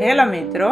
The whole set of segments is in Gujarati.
હેલો મિત્રો,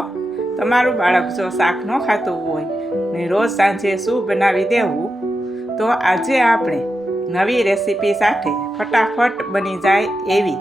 તમારું બાળક જો શાક ન ખાતું હોય ને રોજ સાંજે શું બનાવી દેવું? તો આજે આપણે નવી રેસીપી સાથે ફટાફટ બની જાય એવી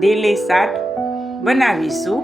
દિલ્હી શાક બનાવીશું.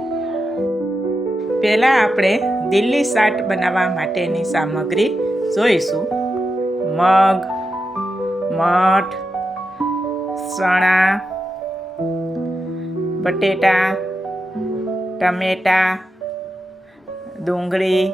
પહેલાં આપણે દિલ્હી શાક બનાવવા માટેની સામગ્રી જોઈશું. મગ, મઠ, ચણા, બટેટા ટમેટા, ડુંગળી,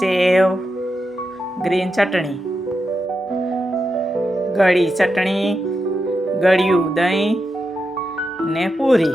સેવ, ગ્રીન ચટણી, ગળી ચટણી, ગળ્યું દહીં ને પૂરી.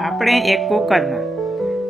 આપણે એક કુકરમાં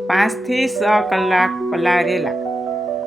પાંચથી છ કલાક પલાળેલા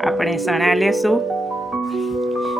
આપણે ચણા લેશું.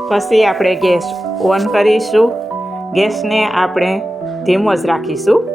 પછી આપણે ગેસ ઓન કરીશું. ગેસને આપણે ધીમો જ રાખીશું.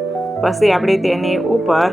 પછી આપણે તેની ઉપર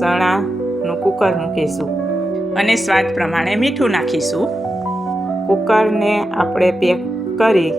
ચણાનું કુકર મૂકીશું. અને સ્વાદ પ્રમાણે મીઠું નાખીશું. કુકરને આપણે પેક કરી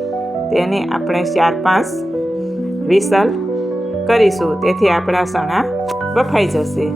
તેને આપણે ચાર પાંચ વિસલ કરીશું. તેથી આપણા ચણા બફાઈ જશે.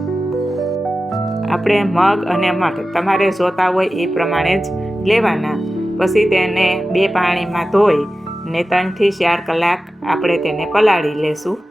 આપણે મગ અને મઠ તમારે જોતા હોય એ પ્રમાણે જ લેવાના. પછી તેને બે પાણીમાં ધોઈ ને ત્રણથી ચાર કલાક આપણે તેને પલાળી લેશું.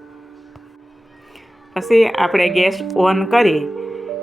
પછી આપણે ગેસ ઓન કરી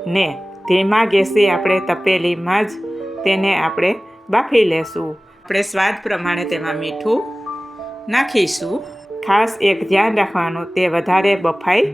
ને ધીમા ગેસે આપણે તપેલીમાં જ તેને આપણે બાફી લેશું. આપણે સ્વાદ પ્રમાણે તેમાં મીઠું નાખીશું. ખાસ એક ધ્યાન રાખવાનું, તે વધારે બફાઈ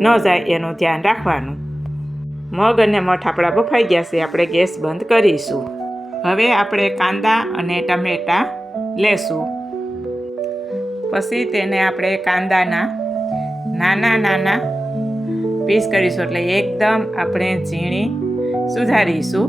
ન જાય એનું ધ્યાન રાખવાનું. મગ અને મઠ આપણા બફાઈ ગયા છે, આપણે ગેસ બંધ કરીશું. હવે આપણે કાંદા અને ટમેટાં લેશું. પછી તેને આપણે કાંદાના નાના નાના પીસ કરીશું એટલે એકદમ આપણે ઝીણી સુધારીશું.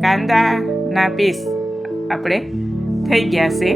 કાંદાના પીસ આપણે થઈ ગયા છે.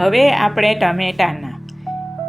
હવે આપણે ટમેટાના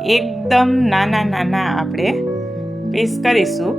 એકદમ નાના નાના આપણે પીસ કરીશું.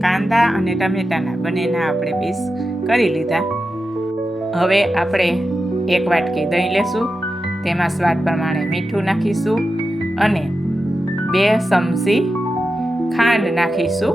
કાંદા અને ટમેટાના બંનેના આપણે પીસ કરી લીધા. હવે આપણે એક વાટકી દહીં લેશું. તેમાં સ્વાદ પ્રમાણે મીઠું નાખીશું અને બે ચમચી ખાંડ નાખીશું.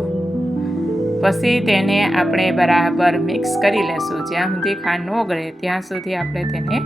પછી તેને આપણે બરાબર મિક્સ કરી લેશું. જ્યાં સુધી ખાંડ ન ઓગળે ત્યાં સુધી આપણે તેને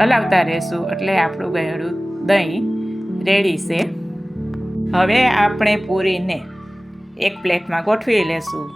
હલાવતા રહેશું. એટલે આપણું ગળ્યું દહીં રેડી છે. હવે આપણે પૂરીને એક પ્લેટમાં ગોઠવી લેશું.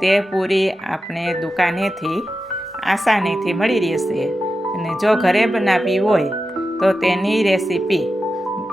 તે પૂરી આપણે દુકાનેથી, આસાનીથી મળી રહેશે. અને જો ઘરે બનાવી હોય, તો તેની રેસીપી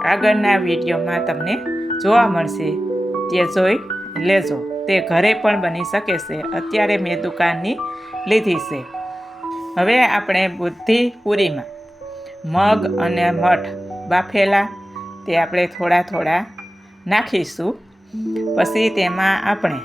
આગળના વિડીયોમાં તમને જોવા મળશે. તે જોઈ લેજો. તે ઘરે પણ બની શકે છે. અત્યારે મેં દુકાનની લીધી છે. હવે આપણે બુદ્ધિ પૂરીમાં મગ અને મઠ બાફેલા તે આપણે થોડા થોડા નાખીશું. પછી તેમાં આપણે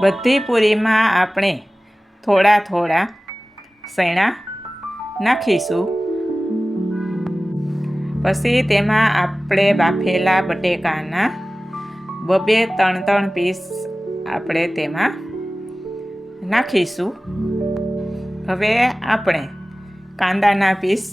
બધી પૂરીમાં આપણે થોડા થોડા સૈણા નાખીશું. પછી તેમાં આપણે બાફેલા બટેકાના બબે ત્રણ ત્રણ પીસ આપણે તેમાં નાખીશું. હવે આપણે કાંદાના પીસ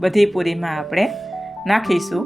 બધી પૂરીમાં આપણે નાખીશું.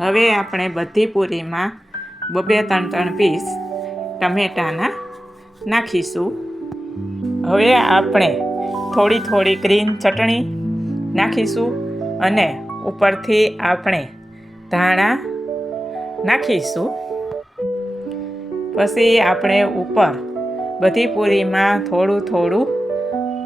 હવે આપણે બધી પૂરીમાં બબે ત્રણ ત્રણ પીસ ટમેટાના નાખીશું. હવે આપણે થોડી થોડી ગ્રીન ચટણી નાખીશું અને ઉપરથી આપણે ધાણા નાખીશું. પછી આપણે ઉપર બધી પૂરીમાં થોડું થોડું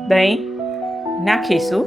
દહીં નાખીશું.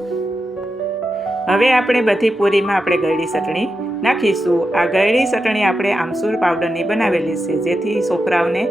હવે આપણે બધી પૂરીમાં આપણે ગળી ચટણી નાખીશું. આ ગળી ચટણી આપણે આમસૂર પાવડરની બનાવેલી છે, જેથી છોકરાઓને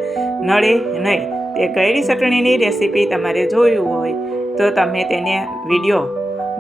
નળે નહીં. એ ગળી ચટણીની રેસીપી તમારે જોયું હોય તો તમે તેને વીડિયો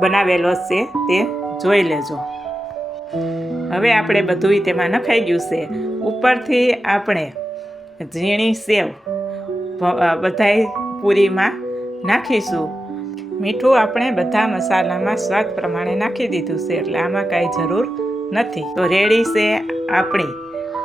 બનાવેલો છે તે જોઈ લેજો. હવે આપણે બધું તેમાં નખાઈ ગયું છે. ઉપરથી આપણે ઝીણી સેવ બધાય પૂરીમાં નાખીશું. મીઠું આપણે બધા મસાલામાં સ્વાદ પ્રમાણે નાખી દીધું છે, એટલે આમાં કાંઈ જરૂર નથી. તો રેડી છે આપણી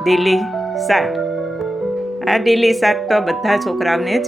દિલ્હી શાક. આ દિલ્હી શાક તો બધા છોકરાઓને જ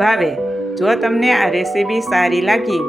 ભાવે. જો તમને આ રેસીપી સારી લાગી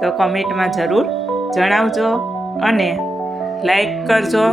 તો કોમેન્ટમાં જરૂર જણાવજો અને લાઈક કરજો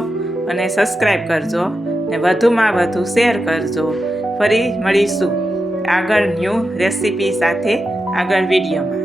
અને સબસ્ક્રાઈબ કરજો ને વધુમાં વધુ શેર કરજો. ફરી મળીશું આગળ ન્યૂ રેસીપી સાથે આગળ વિડીયોમાં